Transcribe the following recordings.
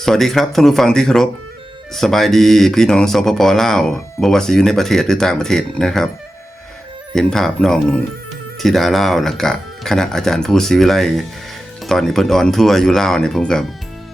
สวัสดีครับท่านผู้ฟังที่เคารพสบายดีพี่น้องสปปลาวบวาสิอยู่ในประเทศหรือต่างประเทศนะครับ เห็นภาพน้องธิดาลาวแล้วก็คณะอาจารย์ผู้ศรีวิไลตอนนี้เพิ่นออนทั่วอยู่ลาวเนี่ยผมกับ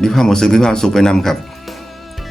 มีความรู้สึกมีความสุขไปนำครับ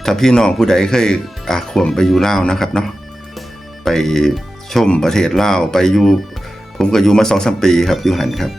ถ้าพี่น้องผู้ใดเคยอาขวมไปอยู่ลาวนะครับเนาะไปชมประเทศลาวไปอยู่ผมก็อยู่มาสองสามปีครับอยู่หันครับ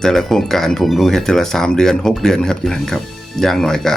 แต่ละโครงการผมดูเฮ็ดแต่ละสามเดือนหกเดือนครับอยู่หันครับอย่างหน่อยก็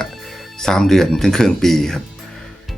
สามเดือนถึงครึ่งปีครับ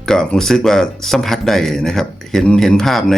ก็รู้สึกว่าสัมผัสได้นะครับ เห็นเห็นภาพใน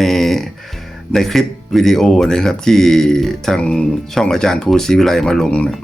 ในคลิปวิดีโอนะครับที่ทางช่องอาจารย์ภูศรีวิไลมาลงนะ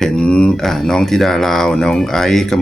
เห็นอ่าน้องธิดาลาว น้องไอซ์กับ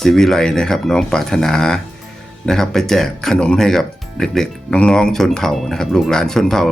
ศรีวิไลนะครับ น้องปรารถนานะครับ ไปแจกขนมให้กับเด็กๆ น้องๆชนเผ่านะครับ ลูกหลานชนเผ่า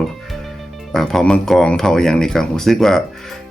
เผ่ามังกรเผ่าอย่างนี้ก็รู้สึกว่า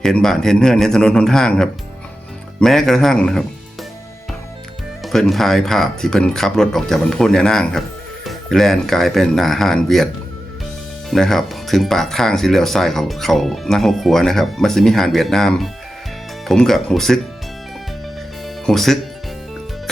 เห็นบ้านเห็นเฮือนเห็นถนนหนทางครับ แม้กระทั่งนะครับ เพิ่นพายภาพที่เพิ่นขับรถออกจากบรรพุนยานางครับ แลนกลายเป็นอาหารเวียดนะครับ ถึงปากทางสีเหลียวซ้ายเขาเขาหน้าหัวขัวนะครับมันสิมีอาหารเวียดนาม ผมกับหูซึกหูซึก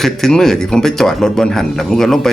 คือถึงมือที่ผมไปจอดรถบนหันแล้วผมก็ลงไป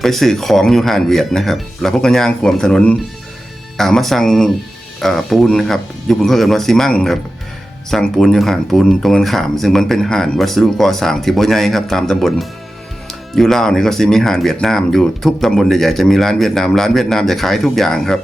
ไปสื่อของอยู่หานเวียดนะครับ แล้วพวกก็ย่างขวมถนนอ่ามาสั่งอ่าปูนนะครับอยู่ปุ่นเขาเอิ้นว่าซีมั่งครับ สั่งปูนอยู่ห่านปูนตรงกันขาม ซึ่งมันเป็นห่านวัสดุก่อสร้างที่บ่ใหญ่ครับตามตำบลอยู่ลาวนี่ก็สิมีห่านเวียดนามอยู่ทุกตำบลใหญ่ๆจะมีร้านเวียดนามร้านเวียดนามจะขายทุกอย่างครับ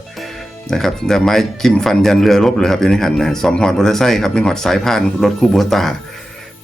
นะครับแต่ไม้จิ้มฟันยันเรือรบเลยครับอยู่ในหันนะสอมหอดมอเตอร์ไซค์ครับมีหอดสายพานรถคู่โบตา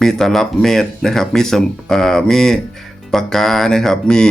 มีตลับเมตรนะครับมีสมเอ่อมีปากกานะครับมี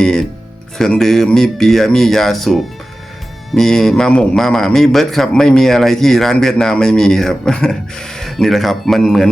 เครื่องดื่มมีเบียร์มียาสูบมีมาหม่งมาหมามีเบิร์ดครับ ไม่มีอะไรที่ร้านเวียดนามไม่มีครับ นี่แหละครับมันเหมือน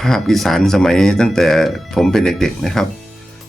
ภาพอีสานสมัยตั้งแต่ผมเป็นเด็กๆนะครับ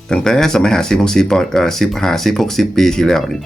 ตั้งแต่สมัยหาสิบหกสิบเอ่อสิบหาสิบหกสิบปีที่แล้วนี่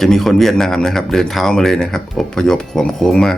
จะมีคนเวียดนามนะครับ เดินเท้ามาเลยนะครับ อบพยพขวมโค้งมา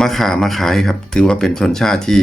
มาขามาขายครับ ถือว่าเป็นชนชาติที่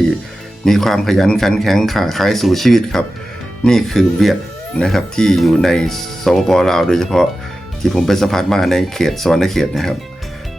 มีความขยันขันแข็งขาขายสู่ชีวิตครับ นี่คือเวียดนะครับที่อยู่ในสปปลาว โดยเฉพาะที่ผมไปสัมผัสมาในเขตสวรรณเขตนะครับ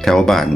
แถวบ้าน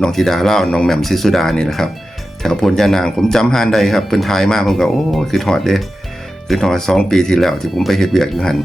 นองธิดาเล่านองแหม่มซิสุดานี่นะครับ แถวพลยานาง ผมจำฮานได้ครับเป็นทายมากผมก็โอ้คือถอดเด้คือถอดสองปีที่แล้ว ที่ผมไปเฮ็ดเวียกอยู่หัน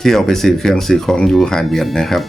ที่เอาไปซื้อเครื่องซื้อของอยู่หานเวียดนะครับ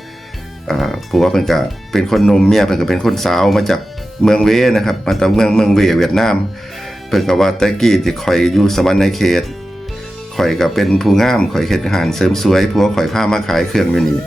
ผัวเพิ่นก็เป็นคนหนมเมียเพิ่นก็เป็นคนสาวมาจากเมืองเวนะครับมาจากเมืองเมืองเวเวียดนามเพิ่นก็ว่าแตะกี้ที่ข่อยอยู่สวรรณเขตข่อยก็เป็นผู้งามข่อยเฮ็ดอาหารเสริมสวยผัวข่อยพามาขายเครื่องอยู่นี่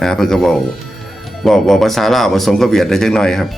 นะเพิ่นก็บอกบอกบอกภาษาลาวผสมกับเวียดได้จักหน่อยครับ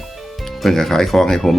เพิ่นก็ขายของให้ผม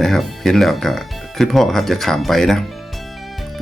นะครับ เห็นแล้วก็คือพ่อครับจะขามไปนะ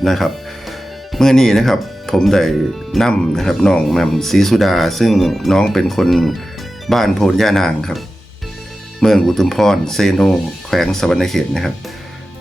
นะครับ เมื่อนี้นะครับผมได้นํนะครับน้องแหม่มศรีสุดา ซึ่งน้องเป็นคนบ้านโพนย่านางครับ เมืองอุตุมพรเซโนแขวงสวรรณเขตนะครับ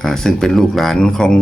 อ่าซึ่งเป็นลูกหลานของ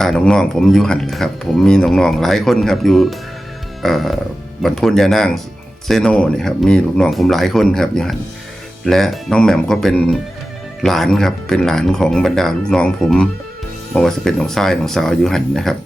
อ่าน้องๆผมอยู่หันแหละครับ ผมมีน้องๆหลายคนครับอยู่อ่อบันพนยานางเซโนนี่ครับมีลูกน้องผมหลายคนครับอยู่หันและน้องแหม่มก็เป็น หลานครับเป็นหลานของบรรดาลูกน้องผมม่ว่าจะเป็นน้องชายน้องสาวอายู่หันนะครับ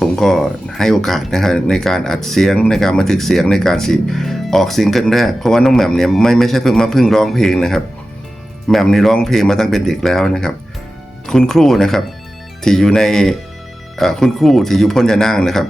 ผมก็ให้โอกาสนะครับในการอัดเสียงในการบันทึกเสียงในการสิออกซิงเกิลแรก เพราะว่าน้องแหม่มเนี่ยไม่ไม่ใช่เพิ่งมาเพิ่งร้องเพลงนะครับแหม่มนี่ร้องเพลงมาตั้งเป็นเด็กแล้วนะครับ คุณครูนะครับ ที่อยู่ในอ่อคุณครูที่อยู่พ้นยานางนะครับ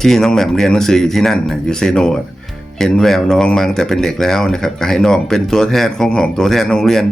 ที่น้องแหม่มเรียนหนังสืออยู่ที่นั่นนะอยู่เซโนะ เห็นแววน้องมั้งแต่เป็นเด็กแล้วนะครับก็ให้น้องเป็นตัวแทนของห้องตัวแทนโรงเรียน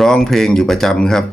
ร้องเพลงอยู่ประจำครับ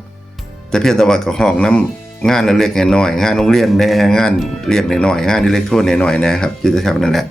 แต่เพียงแต่ว่ากับห้องน้ำงานเล็กๆน้อยๆงานโรงเรียนแน่งานเรียนน้อยๆงานอิเล็กทรนน้อยๆนะครับอยู่แถวนั่นแหละ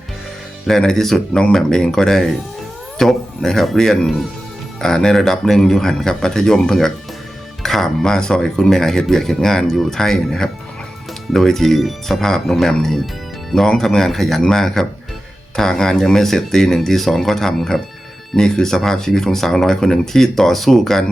และในที่สุดน้องแหม่มเองก็ได้จบนะครับเรียนในระดับหนึ่งอยู่หันครับมัธยมเพิ่งกับข้ามมาซอยคุณแม่เฮ็ดเวียกเฮ็ดงานอยู่ไทยนะครับ โดยที่สภาพน้องแหม่มนี่น้องทำงานขยันมากครับ ถ้างานยังไม่เสร็จตีหนึ่งตีสองก็ทำครับ นี่คือสภาพชีวิตของสาวน้อยคนหนึ่งที่ต่อสู้กัน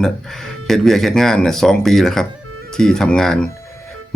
เฮ็ดเวียเฮ็ดงานนะสองปีแล้วครับ ที่ทำงาน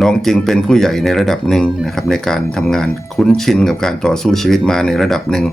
น้องจึงเป็นผู้ใหญ่ในระดับหนึ่งนะครับในการทำงานคุ้นชินกับการต่อสู้ชีวิตมาในระดับหนึ่ง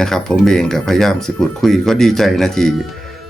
นะครับ ผมเองกับพยายามสิพูดคุยก็ดีใจนะที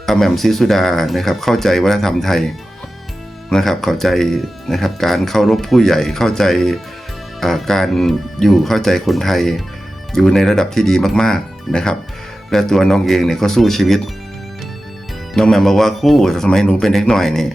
อาแหม่มซิสุดานะครับ เข้าใจวัฒนธรรมไทยนะครับ เข้าใจนะครับการเคารพผู้ใหญ่เข้าใจการอยู่เข้าใจคนไทย อยู่ในระดับที่ดีมากๆนะครับ และตัวน้องเองเนี่ยก็สู้ชีวิต น้องแมมบอกว่าคู่สมัยหนูเป็นเด็กหน่อยนี่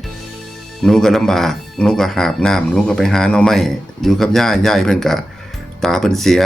หนูก็ลำบากหนูก็หาบน้ำหนูก็ไปหาน่อไม้อยู่กับย่ายย่ายเพิ่นก็ตาเพิ่นเสีย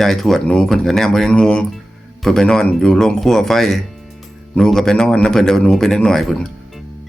ยายทวดหนูเพิ่นก็แนมบ่เห็นห่วงเพิ่นไปนอนอยู่โรงครัวไฟหนูก็ไปนอนนะเพิ่นเดี๋ยวหนูเป็นเด็กหน่อยเพุ่น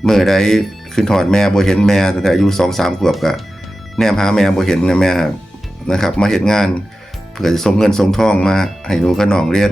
เมื่อใดขึ้นถอดแม่บ่เห็นแม่ตั้งแต่อายุ2-3ขวบก็แนมหาแม่บ่เห็นนะแม่นะครับ มาเฮ็ดงาน เพื่อจะส่งเงินส่งทองมา ให้หนูกับน้องเรียน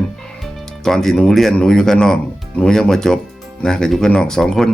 ตอนที่หนูเรียนหนูอยู่กับน้องหนูยังบ่จบนะก็อยู่กับน้องสองคน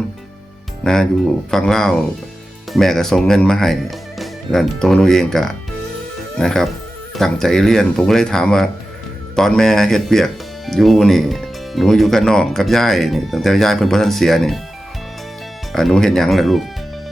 นะอยู่ฟังเล่าแม่ก็ส่งเงินมาให้แล้วตัวหนูเองก็นะครับตั้งใจเรียน ผมก็เลยถามว่า ตอนแม่เฮ็ดเวียกอยู่นี่ หนูอยู่กับน้องกับยายนี่ตั้งแต่ยายเพิ่นบ่ทันเสียนี่อ่หนูเฮ็ดหยังล่ะลูก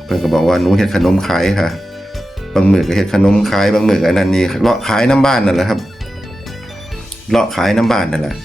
เพิ่นก็บอกว่าหนูเฮ็ดขนมขายค่ะ บางมือก็เฮ็ดขนมขายบางมือก็อันนั้นนี่เลาะขายน้ำบ้านนั่นแหละครับเลาะขายน้ำบ้านนั่นแหละ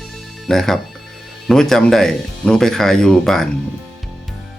นะครับหนูจำได้หนูไปขายอยู่บ้าน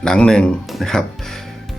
หลังหนึ่งนะครับ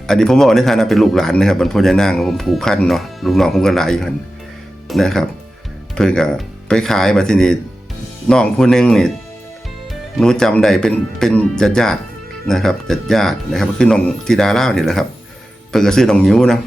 อันนี้ผมบอกในฐานะเป็นลูกหลานนะครับบรรพยานางผมผูกพันเนาะลูกน้องผมก็หลายอยู่หันนะครับ เพื่อนก็ไปขายมาที่นี่น้องผู้หนึงนี่หนูจำได้เป็นเป็นญาติญาตินะครับญาติญาตินะครับก็คือน้องธิดาเล่าวนี่ยแหละครับเพื่อนก็ซื้อน้องมิ้วเนาะ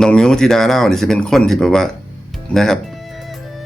น้องมิวธิดาเล่าวนี่ยจะเป็นคนที่แบบว่านะครับ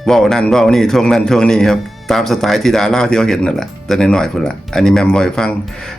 ว้านั่นว้านี่ท่วงนั่นท่วงนี่ครับตามสไตล์ที่ดาเล่าที่เขาเห็นนั่นแหละแต่ในหน่อยๆพุ่นละอันนี้แมมบอยฟัง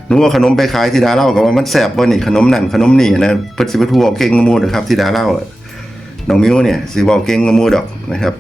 หนูว่าขนมไปขายที่ดาเล่ากับว่ามันแสบบ่นี่ขนมนั่นขนมนี่นะเพิ่นสิไปทั่วเก่งมูดครับที่ดาเล่าน้องมิวเนี่ยสิเว้าเก่งมูดอกนะครับ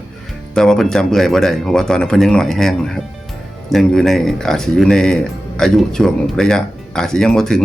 แต่ว่าเพิ่นจำเบื่อยบ่ได้เพราะว่าตอนนั้นเพิ่นยังหน่อยแห้งนะครับ ยังอยู่ในอาจสิอยู่ในอายุช่วงระยะ อาจสิยังบ่ถึง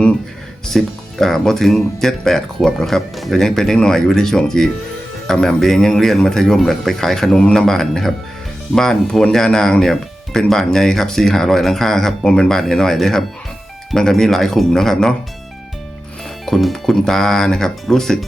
10 บ่ถึง 7 8 ขวบหรอกครับก็ยังเป็นเด็กน้อยอยู่ในช่วงที่อาแมมเบงยังเรียนมัธยมแล้วไปขายขนมน้ำบ้านนะครับ บ้านโพนย่านางเนี่ยเป็นบ้านใหญ่ครับสี่หาร้อยหลังคาครับมันเป็นบ้านน้อยๆเด้อครับ มันก็มีหลายขุมนะครับเนาะคุณคุณตานะครับรู้สึก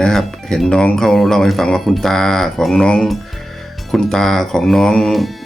นะครับ เห็นน้องเขาเล่าให้ฟังว่าคุณตาของน้อง คุณตาของน้อง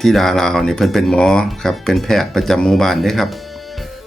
ที่ดาลาวนี่เพิ่นเป็นหมอครับเป็นแพทย์ประจำหมู่บ้านด้อครับ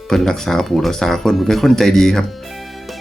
เพิ่นรักษาผู้รักษาคนเป็นคนใจดีครับ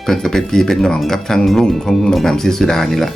เพิ่นก็เป็นพี่เป็นน้องกับทางลุงของน้องแหม่มศรีสุดานี่แหละ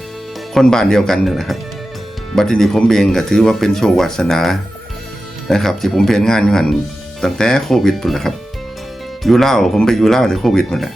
คนบ้านเดียวกันนี่แหละครับบัดทีนี้ผมเองก็ถือว่าเป็นโชควาสนานะครับ ที่ผมเพียนงานอยู่หันตั้งแต่โควิดปุ่นแหละครับอยู่เล่าผมไปอยู่เล่าในโควิดหมดแหละ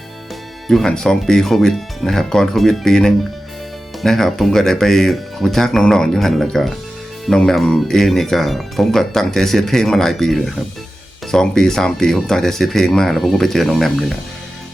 อยู่หันสองปีโควิดนะครับ ก่อนโควิดปีหนึ่งนะครับ ผมก็ได้ไปหูจักน้องๆอยู่หันแล้วก็น้องแหมมเองนี่ก็ ผมก็ตั้งใจเสียเพลงมาหลายปีเลยครับสองปีสามปี ผมตั้งใจเสียเพลงมาแล้วผมก็ไปเจอน้องแหมมนี่แหละ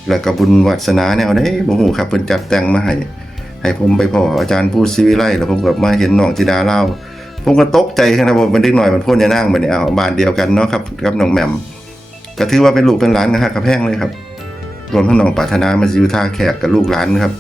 แล้วก็บุญวัสนาแนวไหนบ่ฮู้ครับเพิ่นจัดแต่งมาให้ให้ผมไปพ่ออาจารย์พูดซีวิไลแล้วผมก็มาเห็นน้องธิดาเล่าผมก็ตกใจครับผมเป็นเด็กหน่อยมันพ่นยานั่งมาเนี่ยเอาบ้านเดียวกันเนาะครับกับน้องแหม่มก็ถือว่าเป็นลูกเป็นหลานกันครับกระแพงเลยครับ รวมทั้งน้องปรารถนามาอยู่ท่าแขกกับลูกหลานนะครับ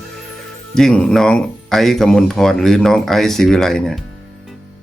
ยิ่งน้องไอ้กมลพรหรือน้องไอ้ศิวิไลเนี่ย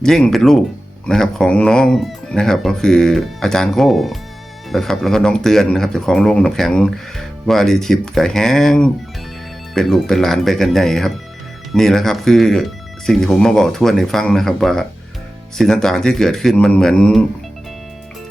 ยิ่งเป็นลูกนะครับของน้องนะครับก็คืออาจารย์โก้นะครับแล้วก็น้องเตือนนะครับเจ้าของโรงน้ำแข็ง ว่ารีทิพย์ไก่แห้งเป็นลูกเป็นหลานไปกันใหญ่ครับ นี่แหละครับคือสิ่งที่ผมมาบอกทวนในฟังนะครับว่าสิ่งต่างๆที่เกิดขึ้นมันเหมือน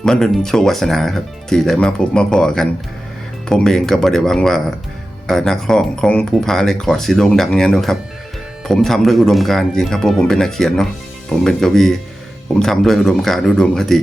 มันเป็นโชควาสนาครับที่ได้มาพบมาพอกัน ผมเองก็บ่ได้หวังว่านักห้องของผู้พาเรคอร์ดสีโด่งดังเนี้ยนะครับ ผมทำด้วยอุดมการณ์จริงครับเพราะผมเป็นนักเขียนเนาะผมเป็นกวี ผมทำด้วยอุดมการณ์อุดมคติ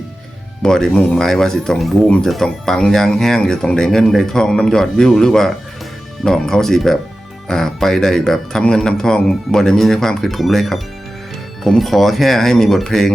บ่ได้มุ่งหมายว่าสิต้องบูมจะต้องปังยางแห้งจะต้องได้เงินได้ทองน้ำยอดวิวหรือว่าน้องเขาสิแบบอ่าไปได้แบบทำเงินทำทองบนได้มีในความคิดผมเลยครับ ผมขอแค่ให้มีบทเพลง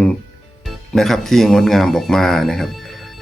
นะครับที่งดงามออกมานะครับ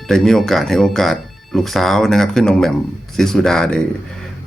ได้มีโอกาสให้โอกาสลูกสาวนะครับขึ้นน้องแหม่มศรีสุดาได้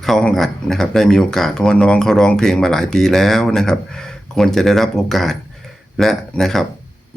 เข้าห้องอัดนะครับได้มีโอกาสเพราะว่าน้องเขาร้องเพลงมาหลายปีแล้วนะครับ ควรจะได้รับโอกาสและนะครับ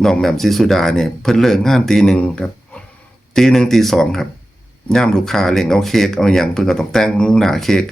น้องแหม่มศรีสุดาเนี่ยเพิ่นเลิกงานตีหนึ่งครับตีหนึ่งตีสองครับย่ามลูกค้าเล่งเอาเค้กเอาอย่างเพิ่นก็ต้องแต่งหน้าเค้ก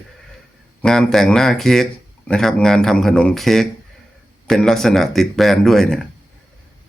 งานแต่งหน้าเค้กนะครับ งานทำขนมเค้กเป็นลักษณะติดแบรนด์ด้วยเนี่ย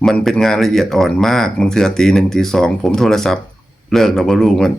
มันเป็นงานละเอียดอ่อนมากบางเทือตีหนึ่งตีสองผมโทรศัพท์ เลิกแล้วบ่รู้มัน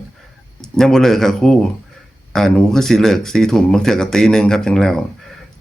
ยังบ่เลิกค่ะครู่อ่าหนูคือสิเลิกสี่ทุ่มบางเทือก็ตีหนึ่งครับจังแล้ว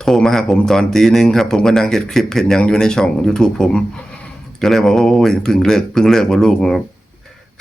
โทรมาหาผมตอนตีหนึ่งครับ ผมก็นั่งเห็ดคลิปเห็นหยังอยู่ในช่อง YouTube ผม ก็เลยบอกโอ้ยพิ่งเลิกพิ่งเลิกบ่ลูกครับ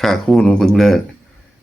ค่าคู่หนูพิ่งเลิก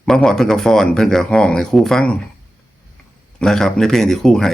มาหอดเพิ่นก็ฟ้อน เพิ่นก็ห้องให้คู่ฟังนะครับ ในเพลงที่คู่ให้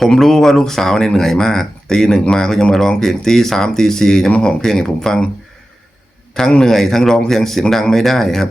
ผมรู้ว่าลูกสาวเนี่ยเหนื่อยมาก ตีหนึ่งมาก็ยังมาร้องเพลงตีสามตีสี่ยังมาห้องเพลงให้ผมฟัง ทั้งเหนื่อยทั้งร้องเพลงเสียงดังไม่ได้ครับ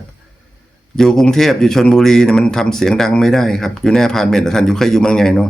อยู่กรุงเทพอยู่ชนบุรีเนี่ยมันทำเสียงดังไม่ได้ครับ อยู่แน่พานเมนท่านอยู่เคยอยู่เมืองไงเนาะ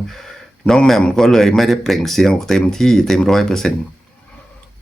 น้องแหม่มก็เลยไม่ได้เปล่งเสียงออกเต็มที่เต็มร้อยเปอร์เซ็นต์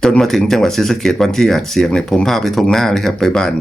จนมาถึงจังหวัดศรีสะเกดวันที่อัดเสียงเนี่ยผมพาไปทงหน้าเลยครับ ไปบ้าน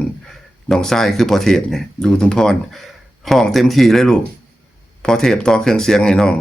หนองไส้คือพอเทพเนี่ยดูทุมพรห้องเต็มที่เลยลูก พอเทพต่อเครื่องเสียงให้น้อง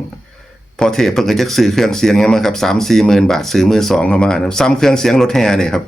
พอเทพเพิ่งจะซื้อเครื่องเสียงเนี่ยมาครับสามสี่หมื่นบาทซื้อมือสองเข้ามานะซ้ำเครื่องเสียงรถแห่เนี่ยครับ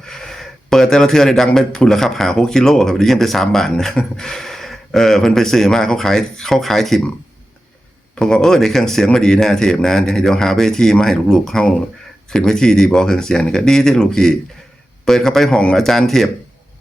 เปิดแต่ละเทือเนี่ยดังไปพุ่นละครับหาหกกิโลครับได้ยินไปสามบาทเออเพิ่นไปซื้อมาเขาขายเขาขายถิ่มผมก็เออได้เครื่องเสียงมาดีแน่เทพนะเดี๋ยวหาเวทีมาให้ลูกๆเข้า ขึ้นเวทีดีบอเครื่องเสียงนี่ก็ดีที่ลูกพี่ เปิดเข้าไปห้องอาจารย์เทพ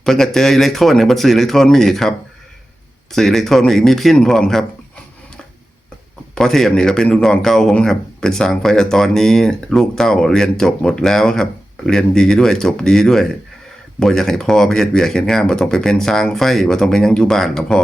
เพิ่นก็เจออิเล็กโทรนเนี่ยมันสื่ออิเล็กโทรนมีอีกครับ สื่ออิเล็กโทรนมีอีกมีพินพร้อมครับพอเทพนี่ก็เป็นลูกน้องเก่าผมครับ เป็นสางไฟแต่ตอนนี้ลูกเต้าเรียนจบหมดแล้วครับ เรียนดีด้วยจบดีด้วยบ่อยากให้พ่อไปเฮ็ดเวียกเฮ็ดงานบ่ต้องไปเป็นสร้างไฟบ่ต้องไปยังอยู่บ้านแล้วพ่อ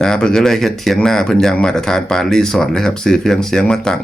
นะเพิ่นก็เลยเฮ็ดเถียงหน้าเพิ่นยังมาตรฐานปานรีสอร์ทเลยครับซื้อเครื่องเสียงมาตั้ง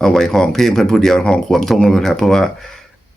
เอาไว้ห้องเพลงเพิ่อนผู้เดียวห้องขวมทงเลยครับเพราะว่า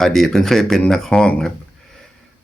อดีตเพิ่นเคยเป็นนักห้องครับ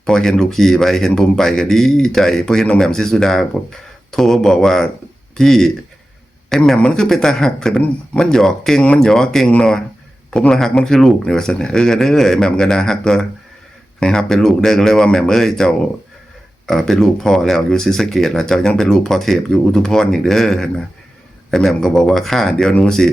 พอเห็นลูกพี่ไปเห็นผมไปก็ดีใจพอเห็นน้องแหม่มซิสุดาผมโทรมาบอกว่าพี่ไอ้แหม่มมันคือเป็นตาหักแต่มันมันหยอกเก่งมันหยอกเก่งเนาะผมละหักมันคือลูกนี่ว่าสันเนี่ยเออเด้ออแหม่มก็น่าหักตัวนะครับ เป็นลูกเด้อเลยว่าแหม่มเอ้ยเจ้าเป็นลูกพ่อแล้วอยู่ศรีสะเกษแล้วเจ้ายังเป็นลูกพ่อเทพอยู่อุทุพรอีกเด้อเห็นไหมไอ้แหม่มก็บอกว่าข้าเดี๋ยวนู้สิ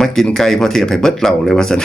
มากินไก่พอเทพให้เบิดเหล่าเลยว่าซั่น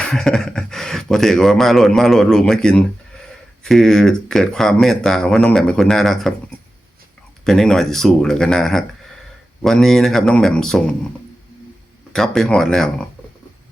พอเทพก็ว่ามาโลดมาโลดลูกมากิน คือเกิดความเมตตาเพราน้องแหม่มเป็นคนน่ารักครับ เป็นเล็กน้อยที่สู้แล้วก็น่าฮัก วันนี้นะครับ น้องแหม่มส่งกลับไปหอดแล้ว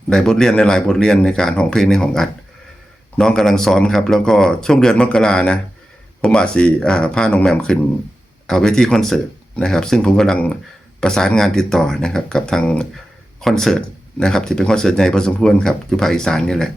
ได้บทเรียนในหลายบทเรียนในการห้องเพลงในห้องอัด น้องกำลังซ้อมครับ แล้วก็ช่วงเดือนมกรานะผมอาจสิอ่าพาน้องแหม่มขึ้น เอาไปที่คอนเสิร์ตนะครับ ซึ่งผมกำลังประสานงานติดต่อนะครับ กับทางคอนเสิร์ต นะครับที่เป็นคอนเสิร์ตใหญ่พอสมควรครับอยู่ภาคอีสานนี่แหละ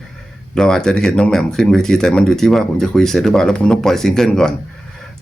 เราอาจจะได้เห็นน้องแหม่มขึ้นเวทีแต่มันอยู่ที่ว่าผมจะคุยเสร็จหรือเปล่าแล้วผมต้องปล่อยซิงเกิลก่อน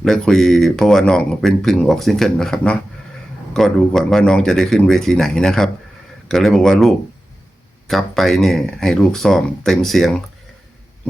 แล้วคุยเพราะว่าน้องเป็นพึ่งออกซิงเกิลนะครับเนาะก็ดูก่อนว่าน้องจะได้ขึ้นเวทีไหนนะครับ ก็เลยบอกว่าลูกกลับไปเนี่ยให้ลูกซ้อมเต็มเสียง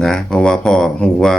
นะ เพราะว่าพ่อหูว่า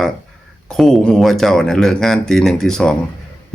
คู่หูว่าเจ้าเนี่ยเลิกงานตีหนึ่งตีสอง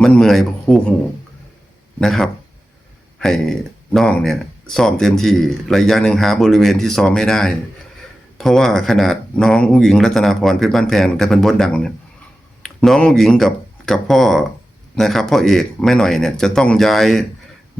มันเมื่อยคู่หูนะครับ ให้น้องเนี่ย ซ้อมเต็มที่ระยะหนึ่งหาบริเวณที่ซ้อมไม่ได้ เพราะว่าขนาดน้องอุ้งหญิงรัตนาพรเพชรบ้านแพงแต่เป็นบดดังเนี่ยน้องอุ้งหญิงกับกับพ่อนะครับพ่อเอกแม่หน่อยเนี่ยจะต้องย้าย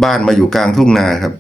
บ้านมาอยู่กลางทุ่งนาครับ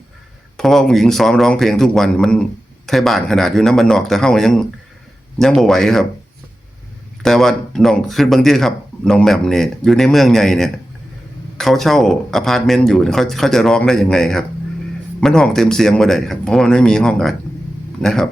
เพราะว่าอุ้งหญิงซ้อมร้องเพลงทุกวันมันไทยบ้านขนาดอยู่น้ำมันนอกแต่เข้ายังยังบ่ไหวครับ แต่ว่าน้องคือบางที่ครับน้องแหม่มเนี่ยอยู่ในเมืองใหญ่เนี่ยเขาเช่าอพาร์ตเมนต์อยู่เขาเขาจะร้องได้ยังไงครับ มันห้องเต็มเสียงบ่ได้ครับ เพราะมันไม่มีห้องอัดนะครับ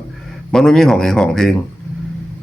มันไม่มีห้องให้ห้องเพลง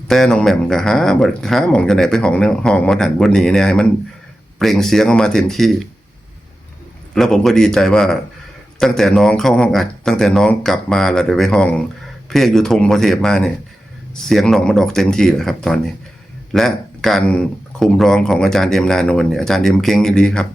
แต่น้องแหม่มก็หาบ่หาหมองจะไหนไปห้องเนื้อห้องมอหันบนนี้เนี่ยให้มันเปล่งเสียงออกมาเต็มที่ แล้วผมก็ดีใจว่า ตั้งแต่น้องเข้าห้องอัด ตั้งแต่น้องกลับมาแล้วได้ไปห้อง เพลงอยู่ทงพระเทพมาเนี่ย เสียงน้องมันออกเต็มที่เลยครับ ตอนนี้ และการคุมร้องของอาจารย์เอ็มนานนท์เนี่ยอาจารย์เอ็มเก่งอีหลีครับ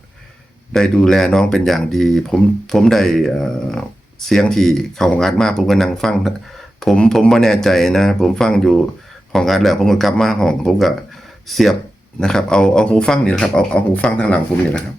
ได้ดูแลน้องเป็นอย่างดี ผมผมได้เสียงที่เขาของอัดมากผมก็นั่งฟัง ผมผมไม่แน่ใจนะ ผมฟังอยู่ห้องอัดแล้ว ผมก็กลับมาห้อง ผมก็เสียบนะครับ เอาเอาหูฟังนี่แหละครับเอาเอาหูฟังทางหลังผมนี่แหละครับ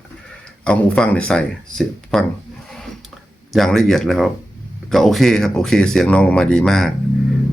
เอาหูฟังนี่ใส่เสียบฟัง อย่างละเอียดแล้ว ก็โอเคครับโอเค เสียงน้องออกมาดีมาก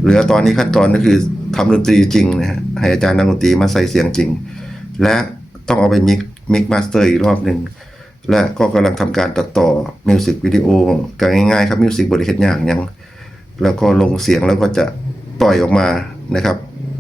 เหลือตอนนี้ขั้นตอนก็คือทำดนตรีจริงนะฮะให้อาจารย์นักดนตรีมาใส่เสียงจริง และต้องเอาไปมิกมิกมาสเตอร์อีกรอบหนึ่ง และก็กำลังทำการตัดต่อมิวสิกวิดีโอกันง่ายๆครับมิวสิกบริเฮ็ดอย่างยังแล้วก็ลงเสียงแล้วก็จะปล่อยออกมานะครับ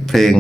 เพลง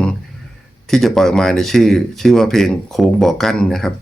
ที่จะปล่อยออกมาในชื่อ ชื่อว่าเพลงโค้งบอกกั้นนะครับ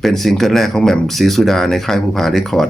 เป็นซิงเกิลแรกของแหม่มศรีสุดาในค่ายภูผาเรคคอร์ด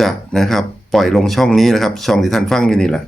จะนะครับปล่อยลงช่องนี้นะครับ ช่องที่ท่านฟังอยู่นี่แหละ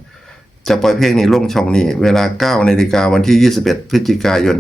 จะปล่อยเพลงนี้ลงช่องนี้ เวลา9นาฬิกาวันที่ 21 พฤศจิกายน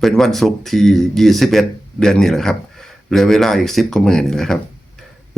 เป็นวันศุกร์ที่ 21 เดือนนี้แหละครับ เหลือเวลาอีก10กว่าหมื่นนี่แหละครับ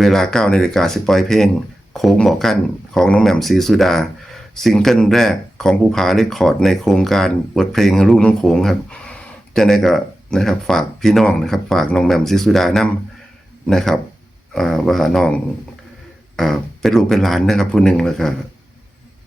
เวลา9นาฬิกาสิปล่อยเพลง โค้งหมอกั้นของน้องแหม่มศรีสุดา ซิงเกิลแรกของภูผาเรคคอร์ดในโครงการบทเพลงลูกน้องโขงครับจะได้ก็นะครับฝากพี่น้องนะครับ ฝากน้องแหม่มศรีสุดานํนะครับว่าน้องเป็นลูกเป็นหลานนะครับผู้หนึ่งแล้วก็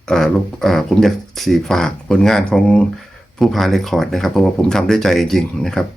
เลูกผมอยากสีฝากผลงานของผู้พาเรคคอร์ดนะครับ เพราะว่าผมทำด้วยใจจริงๆนะครับ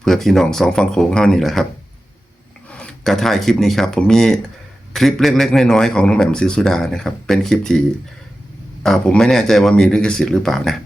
เพื่อพี่น้องสองฝั่งโขงเท่านี้แหละครับ กระถ่ายคลิปนี้ครับ ผมมีคลิปเล็กๆน้อยๆของน้องแหม่มศรีสุดานะครับ เป็นคลิปที่อ่าผมไม่แน่ใจว่ามีลิขสิทธิ์หรือเปล่านะ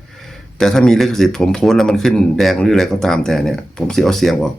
แต่ถ้ามีลิขสิทธิ์ผมโพสต์แล้วมันขึ้นแดงหรืออะไรก็ตามแต่เนี่ย ผมสิเอาเสียงออก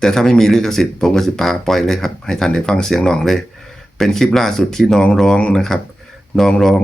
แต่ถ้าไม่มีลิขสิทธิ์ผมก็สิปาปล่อยเลยครับ ให้ท่านได้ฟังเสียงน้องเลย เป็นคลิปล่าสุดที่น้องร้องนะครับ น้องร้อง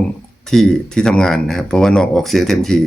ที่ที่ทำงานนะครับ เพราะว่าน้องออกเสียงเต็มที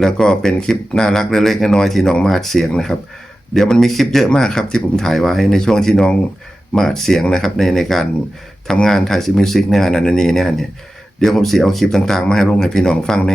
แล้วก็เป็นคลิปน่ารักเล็กๆน้อยๆที่น้องมาดเสียงนะครับ เดี๋ยวมันมีคลิปเยอะมากครับที่ผมถ่ายไว้ในช่วงที่น้องมาอัดเสียงนะครับในในการทำงานถ่ายซีมิวสิกเนี่ยนันนีเนี่ยเนี่ยเดี๋ยวผมสิเอาคลิปต่างๆ มาให้ลงให้พี่น้องฟังใน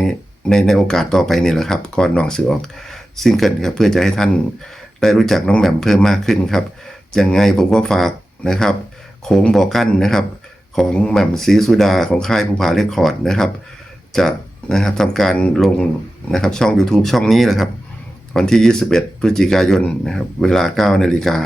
ในในโอกาสต่อไปนี่แหละครับก่อนน้องสือออกซิงเกิลครับเพื่อจะให้ท่านได้รู้จักน้องแหม่มเพิ่มมากขึ้นครับยังไงผมก็ฝากนะครับ โค้งบอกกั้นนะครับ ของแหม่มศรีสุดาของค่ายภูผาเรคคอร์ดนะครับ จะนะครับทำการลงนะครับช่อง YouTube ช่องนี้แหละครับ วันที่ 21 พฤศจิกายนนะครับเวลา 9 นาฬิกา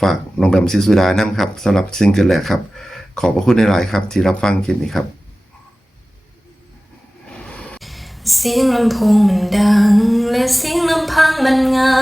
ฝากน้องแบมซิสุดาน้ำครับสำหรับซิงเกิลแรกครับ ขอบพระคุณในหลายครับ ที่รับฟังคลิปนี้ครับ เสียงลำโพงมันดัง และเสียงลำพังมันเงา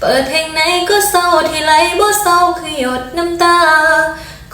เปิดเพลงไหนก็เศร้าที่ไหลบ่เศร้าคือหยดน้ำตา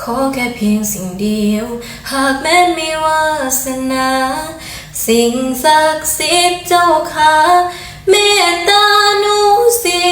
ขอแค่เพียงสิ่งเดียว หากแม้นมีวาสนา สิ่งศักดิ์สิทธิ์เจ้าค่ะ เมตตานูสิ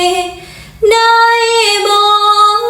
ได้บอก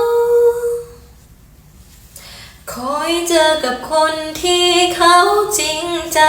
คอยเจอกับคนที่เขาจริงใจ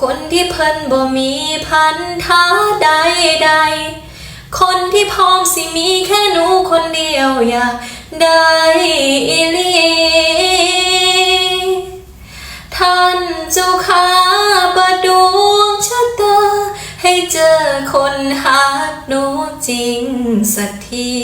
คนที่เพิ่นบ่มีพันธะใดใดๆคนที่พร้อมสิมีแค่หนูคนเดียวอยากได้อีลีท่านเจ้าข้าประ เจอคนหักหนูจริงสักที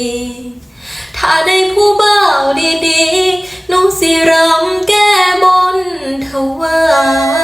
ถ้าได้ผู้เบาดีๆหนูสิรำแก้บนทวาร